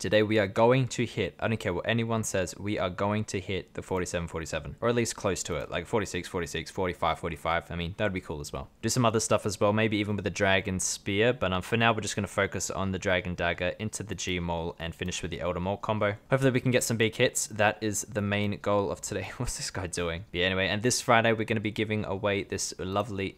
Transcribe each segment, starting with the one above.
Today we are going to hit, I don't care what anyone says, we are going to hit the 47, 47, or at least close to it, like 46, 46, 45, 45. I mean, that'd be cool as well. Do some other stuff as well, maybe even with the Dragon Spear, but um, for now we're just going to focus on the Dragon Dagger into the G-Maul and finish with the Elder Maul combo. Hopefully we can get some big hits. That is the main goal of today. What's this guy doing? Yeah, anyway, and this Friday we're going to be giving away this lovely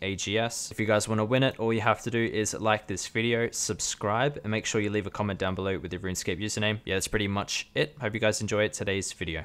AGS. If you guys want to win it, all you have to do is like this video, subscribe, and make sure you leave a comment down below with your RuneScape username. Yeah, that's pretty much it. Hope you guys enjoyed today's video.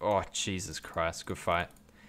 Oh, Jesus Christ. Good fight.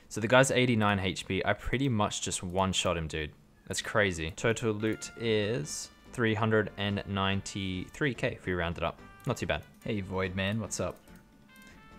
So the guy's 89 HP. I pretty much just one-shot him, dude. That's crazy. Total loot is 393k if we round it up. Not too bad. Hey, Void Man, what's up?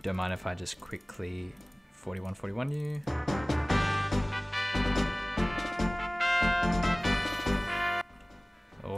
Don't mind if I just quickly 4141 you.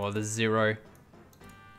Oh, the zero.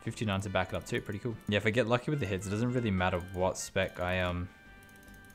59 to back it up too, pretty cool. Yeah, if I get lucky with the hits, it doesn't really matter what spec I, um,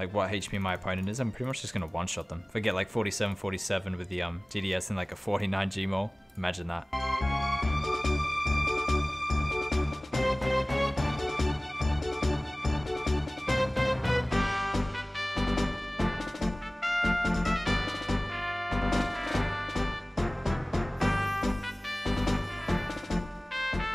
like what HP my opponent is, I'm pretty much just gonna one-shot them. If I get like 47, 47 with the um, DDS and like a 49 Gmaul, imagine that.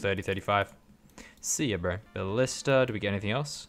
30, 35. See ya, bro. Ballista. Do we get anything else?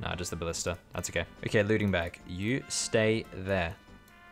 Nah, just the ballista. That's okay. Okay, looting bag. You stay there.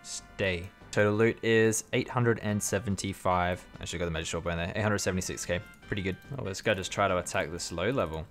Stay. Total loot is 875. I should got the magic shortbow there. 876k. Pretty good. Oh, this guy just tried to attack this low level.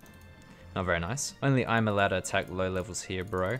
Not very nice. Only I'm allowed to attack low levels here, bro.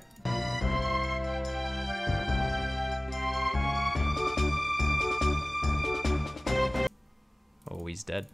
Oh, he's dead.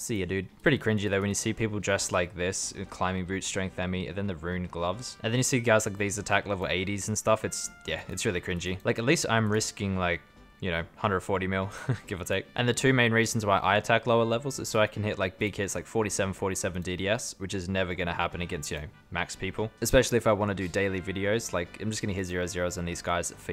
See ya, dude. Pretty cringy though when you see people dressed like this, uh, climbing boot strength ammy, and then the rune gloves. And then you see guys like these attack level 80s and stuff. It's, yeah, it's really cringy. Like at least I'm risking like, you know, 140 mil, give or take. And the two main reasons why I attack lower levels is so I can hit like big hits like 47, 47 DDS, which is never gonna happen against, you know, max people. Especially if I wanna do daily videos, like I'm just gonna hit zero zeros on these guys for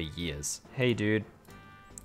years. Hey dude,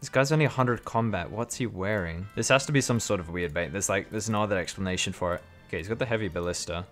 this guy's only 100 combat. What's he wearing? This has to be some sort of weird bait. There's like, there's no other explanation for it. Okay, he's got the heavy ballista.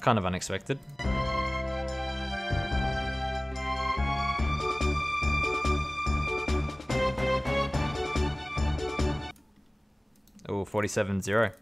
Kind of unexpected. Oh, 47-0.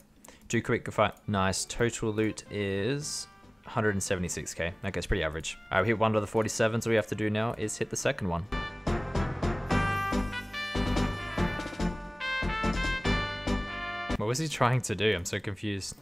Too quick, good fight. Nice. Total loot is 176k. Okay, it's pretty average. Alright, we hit one of the 47s. All we have to do now is hit the second one. Was he trying to do? I'm so confused.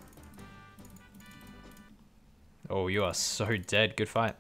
Oh, you are so dead. Good fight.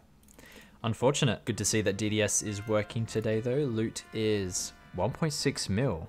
Unfortunate. Good to see that DDS is working today, though. Loot is 1.6 mil.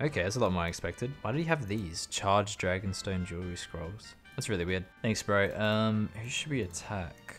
Okay, that's a lot more I expected. Why did he have these? Charged Dragonstone Jewelry Scrolls. That's really weird. Thanks, bro. Um, who should we attack?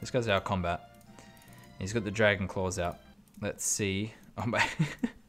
This guy's our combat. He's got the Dragon Claws out. Let's see. Oh my.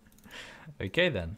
okay then.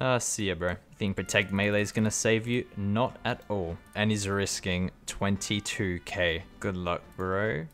Ah, uh, see ya, bro. Think Protect Melee is gonna save you? Not at all. And he's risking 22k. Good luck, bro.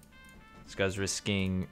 This guy's risking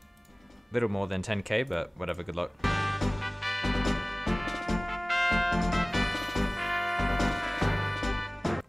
a little more than 10k, but whatever, good luck.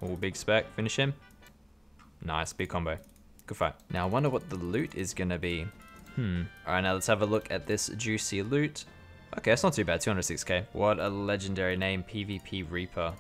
Oh, big spec. Finish him. Nice, big combo. Good fight. Now, I wonder what the loot is gonna be. Hmm. Alright, now let's have a look at this juicy loot. Okay, that's not too bad, 206k. What a legendary name, PvP Reaper.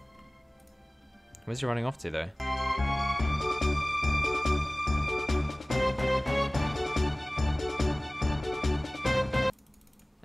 Where's he running off to, though?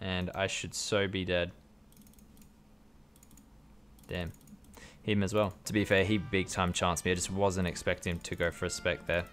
And I should so be dead. Damn. Him as well. To be fair, he big time chanced me. I just wasn't expecting to go for a spec there.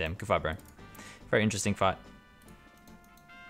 Damn, good fight, bro. Very interesting fight.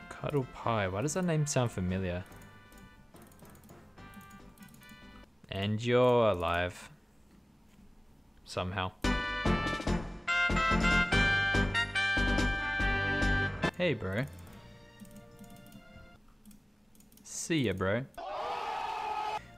Cuddle Pie. Why does that name sound familiar? And you're alive. Somehow. Hey, bro. See ya, bro.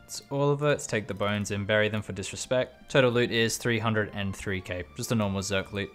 It's all of it. Let's take the bones and bury them for disrespect. Total loot is 303k. Just a normal Zerk loot.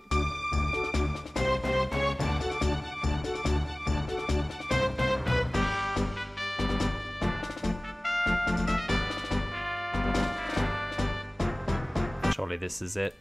Surely this is it.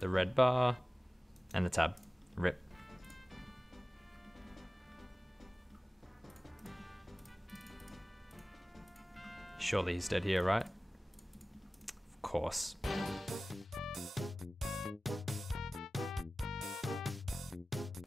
The red bar and the tab. Rip. Surely he's dead here, right? Of course.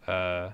Uh,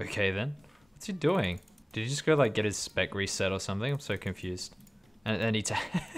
okay then. What's he doing? Did he just go like get his spec reset or something? I'm so confused. And then he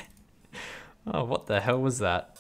Oh, what the hell was that?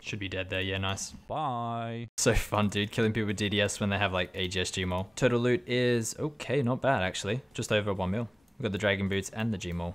Should be dead there, yeah, nice. Bye. So fun, dude, killing people with DDS when they have like AGS Gmaul. Total loot is, okay, not bad actually. Just over one mil. We've got the Dragon Boots and the Gmaul.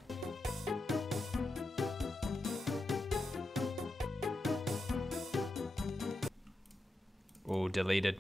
Oh, deleted.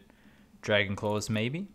Dragon Claws, maybe?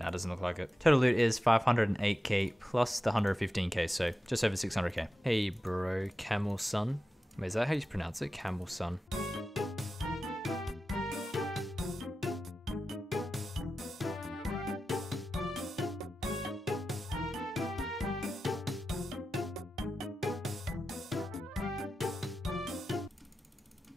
Nah, doesn't look like it. Total loot is 508k plus the 115k, so just over 600k. Hey bro, Camel Sun. Wait, is that how you pronounce it? Camel Sun.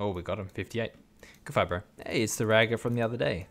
Oh, we got him, 58. Good fight, bro. Hey, it's the Ragger from the other day.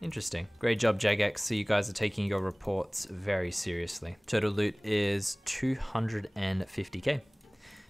Interesting. Great job, Jagex. So you guys are taking your reports very seriously. Total loot is 250k.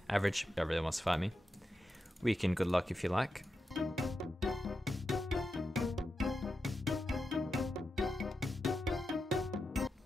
Average. Really wants to fight me. We can good luck if you like.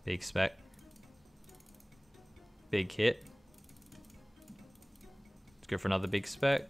Big spec. Big hit. Let's go for another big spec.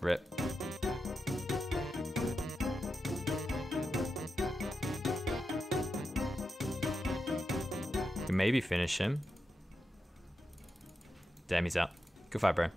Rip. Maybe finish him. Damn, he's out. Good fight, bro.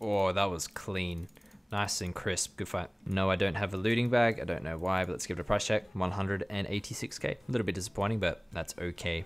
Oh, that was clean. Nice and crisp. Good fight. No, I don't have a looting bag. I don't know why, but let's give it a price check. 186k. A little bit disappointing, but that's okay.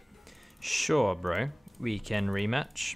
Sure, bro. We can rematch.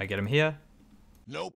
I get him here? Nope.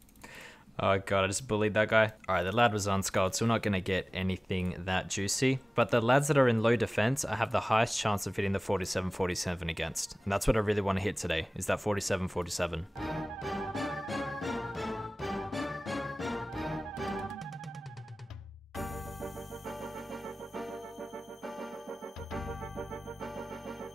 Oh god, I just bullied that guy. Alright, the lad was unskulled, so we're not going to get anything that juicy. But the lads that are in low defense, I have the highest chance of hitting the 47-47 against. And that's what I really want to hit today, is that 47-47.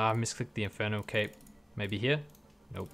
Ah, misclicked the Inferno Cape. Maybe here? Nope.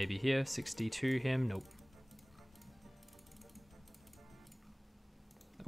Maybe here, 62 him, nope.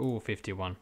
Ooh, 51.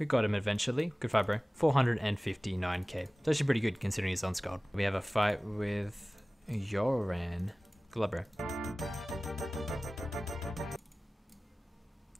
We got him eventually. Good fight, bro. 459k. It's actually pretty good considering he's unscarred. We have a fight with Yoran. Good luck, bro.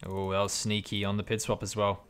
Oh, that was sneaky on the pit swap as well.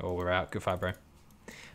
Oh, we're out. Good fight, bro.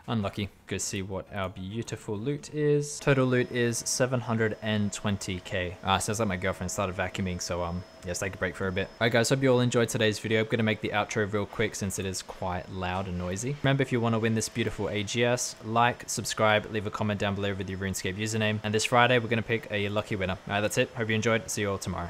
Unlucky. Go see what our beautiful loot is. Total loot is 720k. Ah, sounds like my girlfriend started vacuuming, so um, let's take a break for a bit. Alright guys, hope you all enjoyed today's video. I'm gonna make the outro real quick since it is quite loud and noisy. Remember, if you want to win this beautiful AGS, like, subscribe, leave a comment down below with your RuneScape username. And this Friday, we're gonna pick a lucky winner. Alright, that's it. Hope you enjoyed. See you all tomorrow.